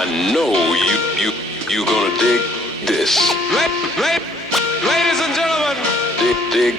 I know you you you gonna dig this. Ladies and gentlemen, Dig dig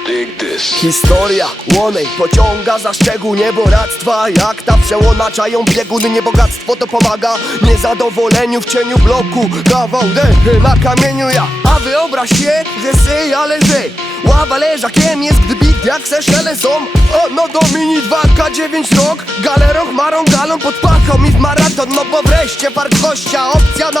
dig this. Historia łonej pociąga za szczegół nieboractwa Jak ta przełonaczają bieguny niebogactwo to pomaga Niezadowoleniu w cieniu bloku. Kawał dechy na kamieniu ja. A wyobraź się, że syj, ale że Ława leżakiem jest, gdy bit jak Seszele są O, no Domini 2K9 rok. Galeroch marą galą pod pachą mi w maraton No bo wreszcie fart gościa. Opcja na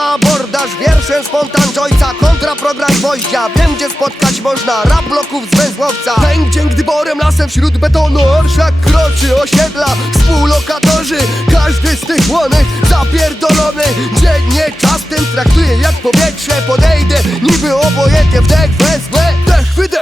abordaż Wierszem spontan ojca Kontra program gwoździa. Wiem gdzie spotkać można Rap bloków z węzłowca. Pęk dzięk dyborem lasem wśród betonu Orszak kroczy osiedla Współlokatorzy. Każdy z tych łonych zapierdolony. Dzień nie czas ten traktuję jak powietrze Podejdę. Niby obojętnie wdech wydech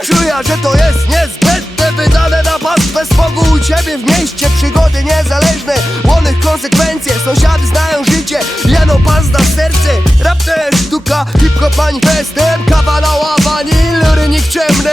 Czuję, że to jest niezbędne Wydane na pastwę spogu u ciebie w mieście. Przygody niezależne Łonych konsekwencje. Sąsiady znają życie Jano pas na serce. Rap to jest sztuka Hip-hop manifestem. Kawa na wanil Rynik ciemny.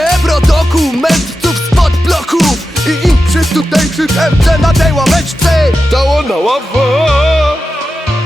Mędrców spod bloków I innych tutejszych MC na tej ławeczce. Dało na ławę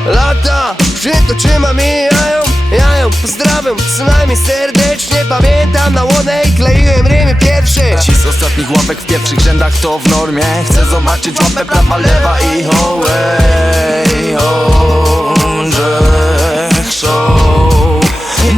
Lata przytoczyma mijają, jają Pozdrawiam co najmniej serdecznie Pamiętam na łonej kleiłem rymy pierwsze. Ci z ostatnich łapek w pierwszych rzędach to w normie. Chcę zobaczyć łapę prawa, lewa i ho, ej, ho, że show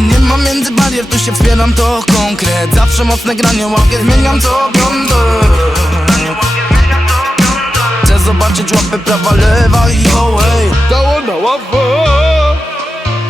Nie ma między barier, tu się wspieram, to konkret. Zawsze mocne granie, łapie zmieniam co piątek Chcę zobaczyć łapę prawa, lewa i ho, ej Dało na ławę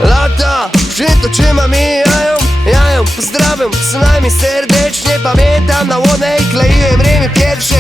Lata przytoczyma mijają, jają. Pozdrawiam co najmniej serdecznie Pamiętam na łonej kleiłem rymy pierwsze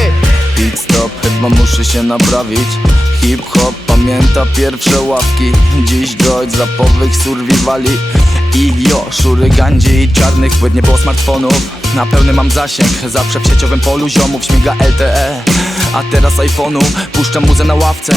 Pit stop, chyba muszę się naprawić. Hip-hop pamięta pierwsze ławki. Dziś dojść zapowych survivali. I jo, szury gandzi i czarnych płyt Nie było smartfonów, na pełny mam zasięg Zawsze w sieciowym polu ziomów śmiga LTE A teraz iPhone'u, puszczam muzę na ławce.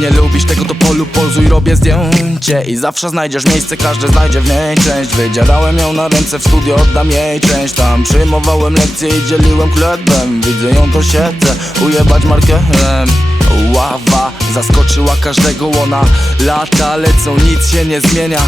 Nie lubisz tego to polu, polzuj, robię zdjęcie. I zawsze znajdziesz miejsce, każdy znajdzie w niej część. Wydzierałem ją na ręce w studio, oddam jej część. Tam przyjmowałem lekcje i dzieliłem chlebem. Widzę ją to siedzę, ujebać markerem. Ława zaskoczyła każdego łona Lata lecą, nic się nie zmienia.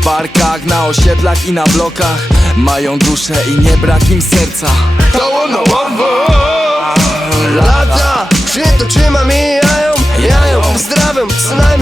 W parkach, na osiedlach i na blokach Mają duszę i nie brak im serca. Dało na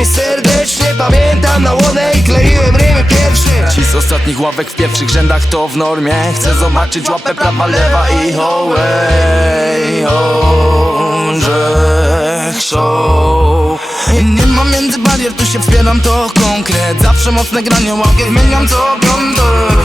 najmniej serdecznie Pamiętam na łonej kleiłem rymy pierwsze. Ci z ostatnich ławek w pierwszych rzędach to w normie. Chcę zobaczyć łapę prawa, lewa i ho, ej, ho, że show Nie ma między barier, tu się wspieram, to konkret. Zawsze mocne granie, łapie zmieniam co piątek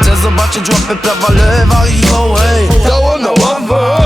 Chcę zobaczyć łapę prawa, lewa i ho, ej. Dało na ławę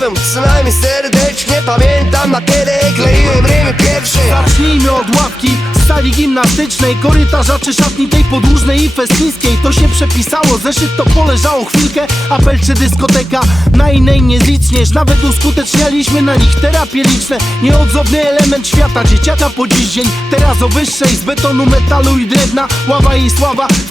jają Najmniej serdecznie Pamiętam na kiedy kleiłem rymy pierwsze. Zacznijmy od ławki sali gimnastycznej Korytarza czy szatni tej podłużnej i festińskiej To się przepisało, zeszyt to poleżało chwilkę Apel czy dyskoteka, na innej nie zlicniesz Nawet uskutecznialiśmy na nich terapie liczne. Nieodzowny element świata, dzieciaka po dziś dzień. Teraz o wyższej z betonu, metalu i drewna. Ława i sława w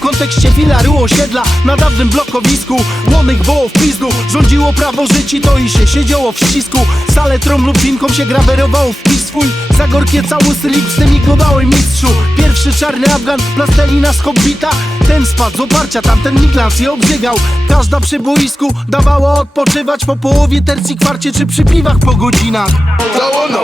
kontekście filaru osiedla. Na dawnym blokowisku łonych było w pizdu. Rządziło prawo życi, to i się siedziało w ścisku. Saletrą lub winką się grawerowało w pis swój. Za gorkie cały stylik z godały mistrzu. Pierwszy czarny Afgan, plastelina z hobbita. Ten spadł z oparcia, tamten miglans je obrzygał Każda przy boisku dawała odpoczywać Po połowie tercji kwarcie czy przy piwach po godzinach. Dało na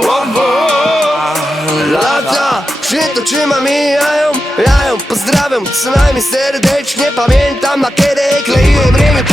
Lata przytoczyma mijają, jają. Pozdrawiam co najmniej serdecznie. Pamiętam na kiedy kleiłem rymy